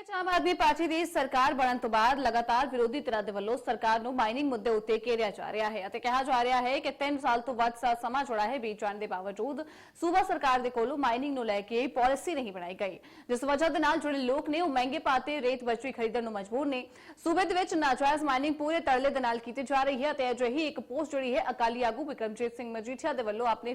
ਵਿੱਚ ਆਮ ਆਦਮੀ ਪਾਰਟੀ ਦੀ ਸਰਕਾਰ ਬਣਨ ਤੋਂ ਬਾਅਦ ਲਗਾਤਾਰ ਵਿਰੋਧੀ ਧਿਰਾਂ ਦੇ ਵੱਲੋਂ ਸਰਕਾਰ ਨੂੰ ਮਾਈਨਿੰਗ ਮੁੱਦੇ ਉੱਤੇ ਘੇਰਿਆ ਜਾ ਰਿਹਾ ਹੈ ਅਤੇ ਕਿਹਾ ਜਾ ਰਿਹਾ ਹੈ ਕਿ 3 ਸਾਲ ਤੋਂ ਵੱਧ ਸਮਾਂ ਜੁੜਾ ਹੈ ਬੀਤ ਜਾਣ ਦੇ ਬਾਵਜੂਦ ਸੂਬਾ ਸਰਕਾਰ ਦੇ ਕੋਲੋਂ ਮਾਈਨਿੰਗ ਨੂੰ ਲੈ ਕੇ ਪਾਲਿਸੀ ਨਹੀਂ ਬਣਾਈ ਗਈ। ਜਿਸ ਵਜ੍ਹਾ ਦੇ ਨਾਲ ਜਿਹੜੇ ਲੋਕ ਨੇ ਉਹ ਮਹਿੰਗੇ ਪਾਤੇ ਰੇਤ ਬਜਰੀ ਖਰੀਦਣ ਨੂੰ ਮਜਬੂਰ ਨੇ। ਸੂਬੇ ਦੇ ਵਿੱਚ ਨਾਜਾਇਜ਼ ਮਾਈਨਿੰਗ ਪੂਰੇ ਤਰਲੇ ਦੇ ਨਾਲ ਕੀਤੀ ਜਾ ਰਹੀ ਹੈ ਅਤੇ ਅਜਿਹੀ ਇੱਕ ਪੋਸਟ ਜਿਹੜੀ ਹੈ ਅਕਾਲੀ ਆਗੂ ਵਿਕਰਮਜੀਤ ਸਿੰਘ ਮਜੀਠੀਆ ਦੇ ਵੱਲੋਂ ਆਪਣੇ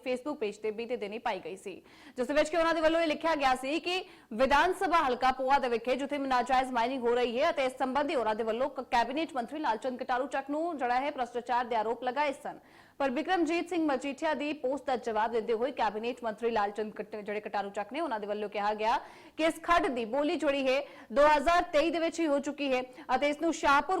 ਫੇਸਬੁੱਕ ਪੇਜ ਤੇ ਬੀਤੇ ਦਿਨੀ ਪਾਈ ਗਈ ਸੀ। ਜਿਸ ਦੇ ਵਿੱਚ ਕਿ ਉਹਨਾਂ ਦੇ ਵੱਲੋਂ ਇਹ ਲਿਖਿਆ ਗਿਆ ਸੀ ਕਿ ਵਿਧਾਨ ਸਭਾ ਹਲਕਾ ਪੋਆ ਦੇ ਵਿਖੇ ਜਿੱਥੇ ਨਾਜਾਇਜ਼ ਮਾਈਨਿੰਗ ਹੋ ਰਹੀ ਹੈ ਅਤੇ ਇਸ ਸੰਬੰਧੀ ਉਹਨਾਂ ਦੇ ਵੱਲੋਂ ਕੈਬਨਿਟ ਮੰਤਰੀ ਲਾਲਚੰਦ ਕਟਾਰੂ ਚੱਕ ਨੂੰ ਜਿਹੜਾ ਹੈ ਭ੍ਰਸ਼ਟਾਚਾਰ ਦੇ ਆਰੋਪ ਲਗਾਏ ਸਨ। ਪਰ ਵਿਕਰਮਜੀਤ ਸਿੰਘ ਮਜੀਠੀਆ ਦੀ ਪੋਸਟ ਦਾ ਜਵਾਬ ਦਿੰਦੇ ਹੋਏ ਕੈਬਨਿਟ ਮੰਤਰੀ ਲਾਲਚੰਦ ਜਿਹੜੇ ਕਟਾਰੂ ਚੱਕ ਨੇ, ਉਹਨਾਂ ਦੇ ਵੱਲੋਂ ਕਿਹਾ ਗਿਆ ਕਿ ਇਸ ਖੱਡ ਦੀ ਬੋਲੀ ਜਿਹੜੀ ਹੈ 2023 ਦੇ ਵਿੱਚ ਹੀ ਹੋ ਚੁੱਕੀ ਹੈ ਅਤੇ ਇਸ ਨੂੰ ਸ਼ਾਹਪੁਰ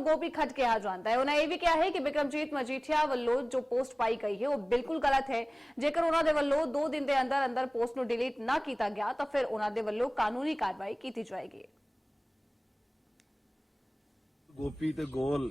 ਗੋਪੀ ਖੱਡ ਕਿਹਾ ਜਾਂਦਾ ਹੈ। ਉਹਨਾਂ ਇਹ ਵੀ ਕਿਹਾ ਹੈ ਕਿ ਬਿਕਰਮਜੀਤ ਮਜੀਠੀਆ ਵੱਲੋਂ ਜੋ ਪੋਸਟ ਪਾਈ ਗਈ ਹੈ, ਉਹ ਬਿਲਕੁਲ ਗਲਤ ਹੈ। ਜੇਕਰ ਉਹਨਾਂ ਦੇ ਵੱਲੋਂ 2 ਦਿਨ ਦੇ ਅੰਦਰ ਅੰਦਰ ਪੋਸਟ ਨੂੰ ਡਿਲੀਟ ਨਾ ਕੀਤਾ ਗਿਆ, ਤਾਂ ਫਿਰ ਉਹਨਾਂ ਦੇ ਵੱਲੋਂ ਕਾਨੂੰਨੀ ਕਾਰਵਾਈ ਕੀਤੀ ਜਾਏਗੀ। ਗੋਪੀ ਤੇ ਗੋਲ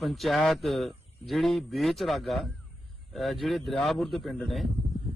ਪੰਚਾਇਤ ਜਿਹੜੀ ਬੇਚਰਾਗਾ, ਅਹ, ਜਿਹੜੇ ਦਰਿਆਬੁਰਦ ਪਿੰਡ ਨੇ।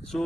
ਸੋ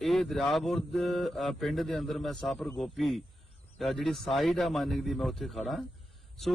ਇਹ ਦਰਿਆਬੁਰਦ, ਅਹ, ਪਿੰਡ ਦੇ ਅੰਦਰ ਮੈਂ ਸਾਪਰ ਗੋਪੀ ਜਿਹੜੀ ਸਾਈਡ ਆ ਮਾਈਨਿੰਗ ਦੀ ਮੈਂ ਉੱਥੇ ਖੜਾ ਸੋ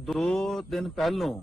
ਦੋ ਦਿਨ ਪਹਿਲੋਂ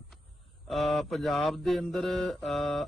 ਪੰਜਾਬ ਦੇ ਅੰਦਰ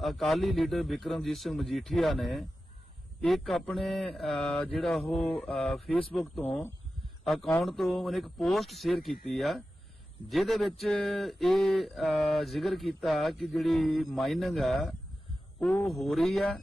ਅਕਾਲੀ ਲੀਡਰ ਵਿਕਰਮਜੀਤ ਸਿੰਘ ਮਜੀਠੀਆ ਨੇ ਇੱਕ ਆਪਣੇ ਜਿਹੜਾ ਉਹ ਫੇਸਬੁੱਕ ਤੋਂ ਅਕਾਊਂਟ ਤੋਂ ਉਹਨੇ ਇੱਕ ਪੋਸਟ ਸ਼ੇਅਰ ਕੀਤੀ ਆ। ਜਿਹਦੇ ਵਿੱਚ ਇਹ ਜ਼ਿਕਰ ਕੀਤਾ ਕਿ ਜਿਹੜੀ ਮਾਈਨਿੰਗ ਆ, ਉਹ ਹੋ ਰਹੀ ਆ।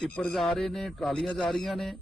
ਟਿੱਪਰ ਜਾ ਰਹੇ ਨੇ, ਟਰਾਲੀਆਂ ਜਾ ਰਹੀਆਂ ਨੇ।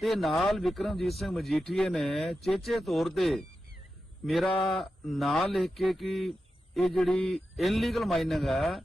ਤੇ ਨਾਲ ਵਿਕਰਮਜੀਤ ਸਿੰਘ ਮਜੀਠੀਏ ਨੇ ਚੇਚੇ ਤੌਰ ਤੇ ਮੇਰਾ ਨਾਂ ਲਿਖ ਕੇ ਕਿ ਇਹ ਜਿਹੜੀ ਇਨਲੀਗਲ ਮਾਈਨਿੰਗ ਆ,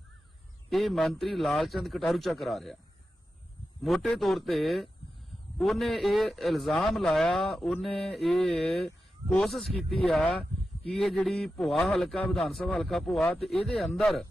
ਇਹ ਮੰਤਰੀ ਲਾਲਚੰਦ ਕਟਾਰੂ ਚੱਕ ਕਰਾ ਰਿਹਾ। ਮੋٹے ਤੌਰ ਤੇ ਉਹਨੇ ਇਹ ਇਲਜ਼ਾਮ ਲਾਇਆ, ਉਹਨੇ ਇਹ ਕੋਸ਼ਿਸ਼ ਕੀਤੀ ਆ ਕਿ ਇਹ ਜਿਹੜੀ ਭੋਆ ਹਲਕਾ, ਵਿਧਾਨ ਸਭਾ ਹਲਕਾ ਭੋਆ ਤੇ ਇਹਦੇ ਅੰਦਰ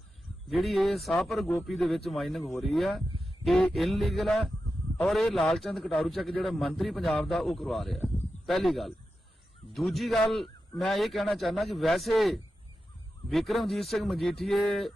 ਜਿਹੜੀ ਇਹ ਸਾਪਰ ਗੋਪੀ ਦੇ ਵਿੱਚ ਮਾਈਨਿੰਗ ਹੋ ਰਹੀ ਹੈ ਇਹ ਇਨਲੀਗਲ ਆ ਔਰ ਇਹ ਲਾਲਚੰਦ ਕਟਾਰੂ ਚੱਕ ਜਿਹੜਾ ਮੰਤਰੀ ਪੰਜਾਬ ਦਾ ਉਹ ਕਰਵਾ ਰਿਹਾ। ਪਹਿਲੀ ਗੱਲ। ਦੂਜੀ ਗੱਲ, ਮੈਂ ਇਹ ਕਹਿਣਾ ਚਾਹੁੰਦਾ ਕਿ ਵੈਸੇ ਵਿਕਰਮਜੀਤ ਸਿੰਘ ਮਜੀਠੀਏ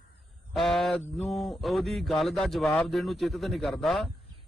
ਨੂੰ ਉਹਦੀ ਗੱਲ ਦਾ ਜਵਾਬ ਦੇਣ ਨੂੰ ਚਿੱਤਤ ਨਹੀਂ ਕਰਦਾ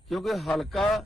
ਕਿਉਂਕਿ ਹਲਕਾ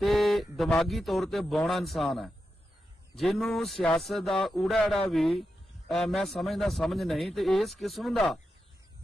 ਤੇ ਦਿਮਾਗੀ ਤੌਰ ਤੇ ਬੌਣਾ ਇਨਸਾਨ ਹੈ ਜਿਹਨੂੰ ਸਿਆਸਤ ਦਾ ਊੜਾੜਾ ਵੀ ਮੈਂ ਸਮਝਦਾ, ਸਮਝ ਨਹੀਂ, ਤੇ ਇਸ ਕਿਸਮ ਦਾ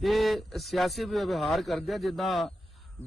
ਇਹ ਸਿਆਸੀ ਵਿਵਹਾਰ ਕਰਦੇ ਆ, ਜਿੱਦਾਂ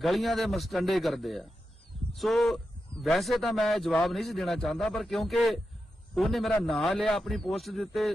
ਗਲੀਆਂ ਦੇ ਮਸਟੰਡੇ ਕਰਦੇ ਆ। ਸੋ, ਵੈਸੇ ਤਾਂ ਮੈਂ ਜਵਾਬ ਨਹੀਂ ਸੀ ਦੇਣਾ ਚਾਹੁੰਦਾ, ਪਰ ਕਿਉਂਕਿ ਉਹਨੇ ਮੇਰਾ ਨਾਂ ਲਿਆ ਆਪਣੀ ਪੋਸਟ ਦੇ ਉੱਤੇ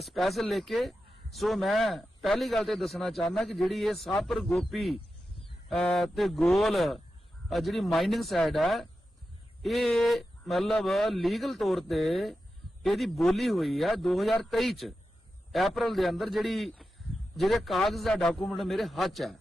ਸਪੈਸ਼ਲ ਲਿਖ ਕੇ, ਸੋ ਮੈਂ ਪਹਿਲੀ ਗੱਲ ਤੇ ਦੱਸਣਾ ਚਾਹੁੰਦਾ ਕਿ ਜਿਹੜੀ ਇਹ ਸਾਪਰ ਗੋਪੀ ਤੇ ਗੋਲ ਜਿਹੜੀ ਮਾਈਨਿੰਗ ਸਾਈਡ ਹੈ ਇਹ ਮਤਲਬ ਲੀਗਲ ਤੌਰ ਤੇ ਇਹਦੀ ਬੋਲੀ ਹੋਈ ਆ 2023 ਚ। ਅਪ੍ਰੈਲ ਦੇ ਅੰਦਰ ਜਿਹੜੀ, ਜਿਹੜੇ ਕਾਗਜ਼ ਦਾ ਡਾਕੂਮੈਂਟ ਮੇਰੇ ਹੱਥ 'ਚ ਹੈ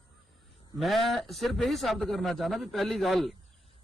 ਮੈਂ ਸਿਰਫ ਇਹੀ ਸਾਬਤ ਕਰਨਾ ਚਾਹਨਾ ਵੀ ਪਹਿਲੀ ਗੱਲ,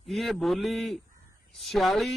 ਕਿ ਇਹ ਬੋਲੀ 46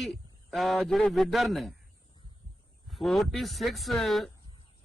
ਜਿਹੜੇ ਵਿਡਰ ਨੇ 46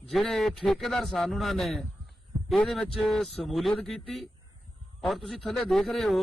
ਜਿਹੜੇ ਠੇਕੇਦਾਰ ਸਨ ਉਹਨਾਂ ਨੇ, ਇਹਦੇ ਵਿੱਚ ਸਮੂਲੀਅਤ ਕੀਤੀ। ਔਰ ਤੁਸੀਂ ਥੱਲੇ ਦੇਖ ਰਹੇ ਹੋ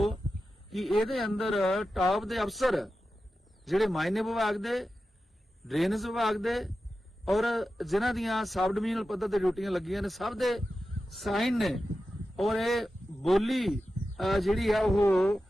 ਕਿ ਇਹਦੇ ਅੰਦਰ ਟਾਪ ਦੇ ਅਫਸਰ ਜਿਹੜੇ ਮਾਇਨੇ ਵਿਭਾਗ ਦੇ, ਡਰੇਨੇਜ ਵਿਭਾਗ ਦੇ ਔਰ ਜਿਨ੍ਹਾਂ ਦੀਆਂ ਸਬ ਡਿਵੀਜ਼ਨਲ ਪੱਧਰ ਤੇ ਡਿਊਟੀਆਂ ਲੱਗੀਆਂ ਨੇ, ਸਭ ਦੇ ਸਾਈਨ ਨੇ। ਔਰ ਇਹ ਬੋਲੀ ਜਿਹੜੀ ਆ ਉਹ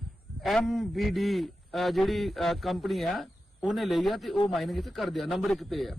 ਐਮਬੀਡੀ ਜਿਹੜੀ ਕੰਪਨੀ ਆ, ਉਹਨੇ ਲਈ ਆ ਤੇ ਉਹ ਮਾਈਨਿੰਗ ਇੱਥੇ ਕਰ ਦਿਆ ਨੰਬਰ 1 ਤੇ ਆ।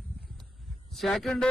ਸੈਕੰਡ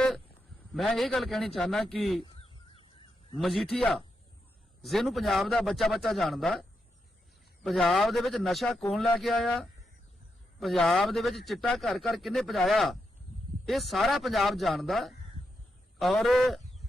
ਮੈਂ ਇਹ ਗੱਲ ਕਹਿਣੀ ਚਾਹਨਾ ਕਿ ਮਜੀਠੀਆ, ਜਿਹਨੂੰ ਪੰਜਾਬ ਦਾ ਬੱਚਾ ਬੱਚਾ ਜਾਣਦਾ, ਪੰਜਾਬ ਦੇ ਵਿੱਚ ਨਸ਼ਾ ਕੌਣ ਲੈ ਕੇ ਆਇਆ? ਪੰਜਾਬ ਦੇ ਵਿੱਚ ਚਿੱਟਾ ਘਰ ਘਰ ਕਿੰਨੇ ਪਜਾਇਆ? ਇਹ ਸਾਰਾ ਪੰਜਾਬ ਜਾਣਦਾ। ਔਰ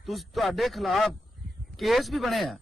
ਤੁਸ, ਤੁਹਾਡੇ ਖਿਲਾਫ ਕੇਸ ਵੀ ਬਣੇ ਆ।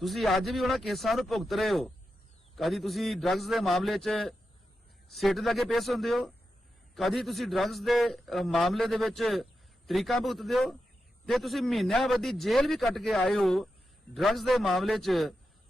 ਤੁਸੀਂ ਅੱਜ ਵੀ ਉਹਨਾਂ ਕੇਸਾਂ ਨੂੰ ਭੁਗਤ ਰਹੇ ਹੋ। ਕਦੀ ਤੁਸੀਂ ਡਰੱਗਸ ਦੇ ਮਾਮਲੇ 'ਚ ਸਿੱਟ ਦੇ ਅੱਗੇ ਪੇਸ਼ ਹੁੰਦੇ ਹੋ। ਕਦੀ ਤੁਸੀਂ ਡਰੱਗਸ ਦੇ ਮਾਮਲੇ ਦੇ ਵਿੱਚ ਤਰੀਕਾ ਭੁਗਤਦੇ ਹੋ। ਤੇ ਤੁਸੀਂ ਮਹੀਨਿਆਂ ਬੱਧੀ ਜੇਲ੍ਹ ਵੀ ਕੱਟ ਕੇ ਆਏ ਹੋ ਡਰੱਗਸ ਦੇ ਮਾਮਲੇ 'ਚ।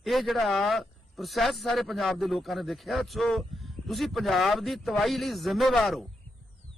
ਇਹ ਜਿਹੜਾ ਪ੍ਰੋਸੈਸ ਸਾਰੇ ਪੰਜਾਬ ਦੇ ਲੋਕਾਂ ਨੇ ਦੇਖਿਆ। ਸੋ ਤੁਸੀਂ ਪੰਜਾਬ ਦੀ ਤਵਾਈ ਲਈ ਜ਼ਿੰਮੇਵਾਰ ਹੋ।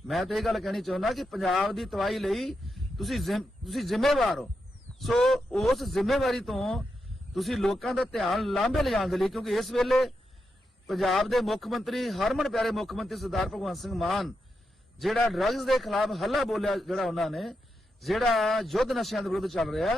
ਮੈਂ ਤਾਂ ਇਹ ਗੱਲ ਕਹਿਣੀ ਚਾਹੁੰਦਾ ਕਿ ਪੰਜਾਬ ਦੀ ਤਵਾਈ ਲਈ ਤੁਸੀਂ ਤੁਸੀਂ ਜ਼ਿੰਮੇਵਾਰ ਹੋ। ਸੋ ਉਸ ਜ਼ਿੰਮੇਵਾਰੀ ਤੋਂ ਤੁਸੀਂ ਲੋਕਾਂ ਦਾ ਧਿਆਨ ਲਾਂਭੇ ਲਿਜਾਣ ਦੇ ਲਈ, ਕਿਉਂਕਿ ਇਸ ਵੇਲੇ ਪੰਜਾਬ ਦੇ ਮੁੱਖ ਮੰਤਰੀ, ਹਰਮਨ ਪਿਆਰੇ ਮੁੱਖ ਮੰਤਰੀ ਸਰਦਾਰ ਭਗਵੰਤ ਸਿੰਘ ਮਾਨ, ਜਿਹੜਾ ਡਰੱਗਸ ਦੇ ਖਿਲਾਫ ਹੱਲਾ ਬੋਲਿਆ, ਜਿਹੜਾ ਉਹਨਾਂ ਨੇ, ਜਿਹੜਾ ਯੁੱਧ ਨਸ਼ਿਆਂ ਦੇ ਵਿਰੁੱਧ ਚੱਲ ਰਿਹਾ,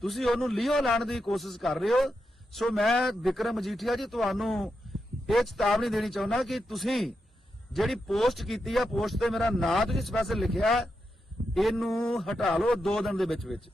ਤੁਸੀਂ ਉਹਨੂੰ ਲੀਓ ਲਾਣ ਦੀ ਕੋਸ਼ਿਸ਼ ਕਰ ਰਹੇ ਹੋ। ਸੋ ਮੈਂ ਵਿਕਰਮ ਮਜੀਠੀਆ ਜੀ, ਤੁਹਾਨੂੰ ਇਹ ਚੇਤਾਵਨੀ ਦੇਣੀ ਚਾਹੁੰਦਾ ਕਿ ਤੁਸੀਂ ਜਿਹੜੀ ਪੋਸਟ ਕੀਤੀ ਆ, ਪੋਸਟ ਤੇ ਮੇਰਾ ਨਾਂ ਤੁਸੀਂ ਸਪੈਸ਼ਲ ਲਿਖਿਆ, ਇਹਨੂੰ ਹਟਾ ਲਓ 2 ਦਿਨ ਦੇ ਵਿੱਚ ਵਿੱਚ।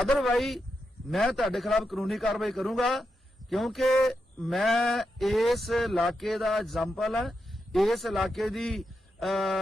ਅਦਰਵਾਈਜ਼ ਮੈਂ ਤੁਹਾਡੇ ਖਿਲਾਫ ਕਾਨੂੰਨੀ ਕਾਰਵਾਈ ਕਰੂੰਗਾ, ਕਿਉਂਕਿ ਮੈਂ ਇਸ ਇਲਾਕੇ ਦਾ ਐਗਜ਼ਾਮਪਲ ਆ। ਇਸ ਇਲਾਕੇ ਦੀ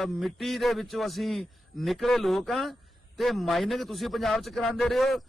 ਮਿੱਟੀ ਦੇ ਵਿੱਚੋਂ ਅਸੀਂ ਨਿਕਲੇ ਲੋਕ ਆ ਤੇ ਮਾਈਨਿੰਗ ਤੁਸੀਂ ਪੰਜਾਬ 'ਚ ਕਰਾਉਂਦੇ ਰਹੇ ਹੋ।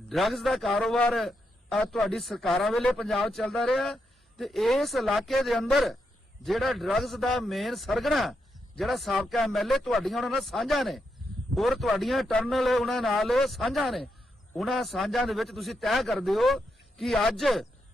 ਡਰੱਗਸ ਦਾ ਕਾਰੋਬਾਰ ਤੁਹਾਡੀ ਸਰਕਾਰਾਂ ਵੇਲੇ ਪੰਜਾਬ 'ਚ ਚੱਲਦਾ ਰਿਹਾ। ਤੇ ਇਸ ਇਲਾਕੇ ਦੇ ਅੰਦਰ ਜਿਹੜਾ ਡਰੱਗਸ ਦਾ ਮੇਨ ਸਰਗਣਾ ਜਿਹੜਾ ਸਾਬਕਾ ਐਮਐਲਏ ਤੁਹਾਡੀਆਂ ਉਹਨਾਂ ਨਾਲ ਸਾਂਝਾ ਨੇ। ਔਰ ਤੁਹਾਡੀਆਂ ਟਰਨਲ ਉਹਨਾਂ ਨਾਲ ਸਾਂਝਾ ਨੇ। ਉਹਨਾਂ ਸਾਂਝਾਂ ਦੇ ਵਿੱਚ ਤੁਸੀਂ ਤੈਅ ਕਰਦੇ ਹੋ ਕਿ ਅੱਜ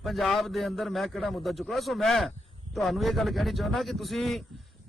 ਪੰਜਾਬ ਦੇ ਅੰਦਰ ਮੈਂ ਕਿਹੜਾ ਮੁੱਦਾ ਚੁੱਕਣਾ। ਸੋ ਮੈਂ ਤੁਹਾਨੂੰ ਇਹ ਗੱਲ ਕਹਿਣੀ ਚਾਹੁੰਦਾ ਕਿ ਤੁਸੀਂ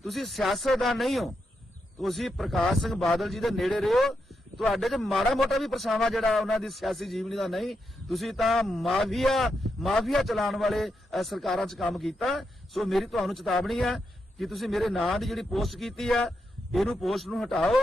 ਤੁਸੀਂ ਸਿਆਸਤਦਾਨ ਨਹੀਂ ਹੋ। ਤੁਸੀਂ ਪ੍ਰਕਾਸ਼ ਸਿੰਘ ਬਾਦਲ ਜੀ ਦੇ ਨੇੜੇ ਰਹੋ। ਤੁਹਾਡੇ 'ਚ ਮਾੜਾ ਮੋਟਾ ਵੀ ਪਰਛਾਵਾਂ ਜਿਹੜਾ ਉਹਨਾਂ ਦੀ ਸਿਆਸੀ ਜੀਵਨੀ ਦਾ ਨਹੀਂ। ਤੁਸੀਂ ਤਾਂ ਮਾਫੀਆ ਮਾਫੀਆ ਚਲਾਉਣ ਵਾਲੇ ਸਰਕਾਰਾਂ 'ਚ ਕੰਮ ਕੀਤਾ। ਸੋ ਮੇਰੀ ਤੁਹਾਨੂੰ ਚੇਤਾਵਨੀ ਹੈ ਕਿ ਤੁਸੀਂ ਮੇਰੇ ਨਾਂ ਦੀ ਜਿਹੜੀ ਪੋਸਟ ਕੀਤੀ ਹੈ ਇਹਨੂੰ ਪੋਸਟ ਨੂੰ ਹਟਾਓ।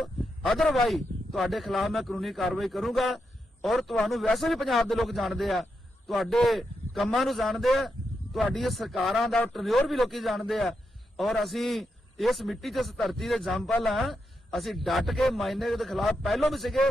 ਅਦਰਵਾਈਜ਼ ਤੁਹਾਡੇ ਖਿਲਾਫ ਮੈਂ ਕਾਨੂੰਨੀ ਕਾਰਵਾਈ ਕਰੂੰਗਾ। ਔਰ ਤੁਹਾਨੂੰ ਵੈਸੇ ਵੀ ਪੰਜਾਬ ਦੇ ਲੋਕ ਜਾਣਦੇ ਆ। ਤੁਹਾਡੇ ਕੰਮਾਂ ਨੂੰ ਜਾਣਦੇ ਆ। ਤੁਹਾਡੀ ਇਹ ਸਰਕਾਰਾਂ ਦਾ ਟਰਨਿਓਰ ਵੀ ਲੋਕੀ ਜਾਣਦੇ ਆ। ਔਰ ਅਸੀਂ ਇਸ ਮਿੱਟੀ ਤੇ ਇਸ ਧਰਤੀ ਦੇ ਐਗਜ਼ਾਮਪਲ ਆ। ਅਸੀਂ ਡਟ ਕੇ ਮਾਇਨੇ ਦੇ ਖਿਲਾਫ ਪਹਿਲਾਂ ਵੀ ਸੀਗੇ,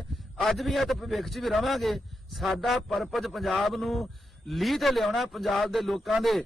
ਅੱਜ ਵੀ ਆ ਤੇ ਭਵਿੱਖ 'ਚ ਵੀ ਰਵਾਂਗੇ। ਸਾਡਾ ਪਰਪਸ ਪੰਜਾਬ ਨੂੰ ਲੀਹ ਤੇ ਲਿਆਉਣਾ, ਪੰਜਾਬ ਦੇ ਲੋਕਾਂ ਦੇ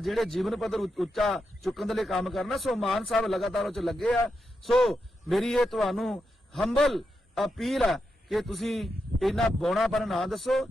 ਜਿਹੜੇ ਜੀਵਨ ਪੱਧਰ ਉੱਚਾ ਚੁੱਕਣ ਦੇ ਲਈ ਕੰਮ ਕਰਨਾ। ਸੋ ਮਾਨ ਸਾਹਿਬ ਲਗਾਤਾਰ ਉਹ ਚ ਲੱਗੇ ਆ। ਸੋ ਮੇਰੀ ਇਹ ਤੁਹਾਨੂੰ ਹੰਬਲ ਅਪੀਲ ਆ ਕਿ ਤੁਸੀਂ ਇਹਨਾਂ ਬੋਣਾਪਨ ਨਾ ਦੱਸੋ।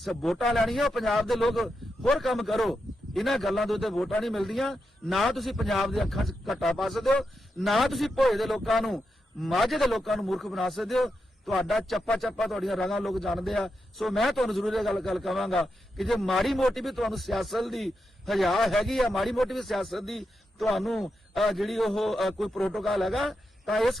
ਵੋਟਾਂ ਲੈਣੀਆਂ, ਪੰਜਾਬ ਦੇ ਲੋਕ ਹੋਰ ਕੰਮ ਕਰੋ। ਇਹਨਾਂ ਗੱਲਾਂ ਦੇ ਉੱਤੇ ਵੋਟਾਂ ਨਹੀਂ ਮਿਲਦੀਆਂ। ਨਾ ਤੁਸੀਂ ਪੰਜਾਬ ਦੇ ਅੱਖਾਂ 'ਚ ਘੱਟਾ ਪਾ ਸਕਦੇ ਹੋ। ਨਾ ਤੁਸੀਂ ਭੋਏ ਦੇ ਲੋਕਾਂ ਨੂੰ ਮਾਝੇ ਦੇ ਲੋਕਾਂ ਨੂੰ ਮੂਰਖ ਬਣਾ ਸਕਦੇ ਹੋ? ਤੁਹਾਡਾ ਚੱਪਾ ਚੱਪਾ ਤੁਹਾਡੀਆਂ ਰਗਾਂ ਲੋਕ ਜਾਣਦੇ ਆ। ਸੋ ਮੈਂ ਤੁਹਾਨੂੰ ਜ਼ਰੂਰ ਇਹ ਗੱਲ ਗੱਲ ਕਵਾਂਗਾ ਕਿ ਜੇ ਮਾੜੀ ਮੋਟੀ ਵੀ ਤੁਹਾਨੂੰ ਸਿਆਸਤ ਦੀ ਹਯਾ ਹੈਗੀ ਆ, ਮਾੜੀ ਮੋਟੀ ਵੀ ਸਿਆਸਤ ਦੀ ਤੁਹਾਨੂੰ ਜਿਹੜੀ ਉਹ ਕੋਈ ਪ੍ਰੋਟੋਕਾਲ ਹੈਗਾ, ਤਾਂ ਇਸ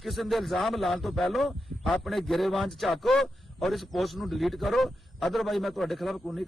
ਕਿਸਮ ਦੇ ਇਲਜ਼ਾਮ ਲਾਉਣ ਤੋਂ ਪਹਿਲਾਂ ਆਪਣੇ ਗਿਰੇਵਾਨ ਚ ਝਾਕੋ ਔਰ ਇਸ ਪੋਸਟ ਨੂੰ ਡਿਲੀਟ ਕਰੋ। ਅਦਰਵਾਈਜ਼ ਮੈਂ ਤੁਹਾਡੇ ਖਿਲਾਫ ਕਾਨੂੰਨੀ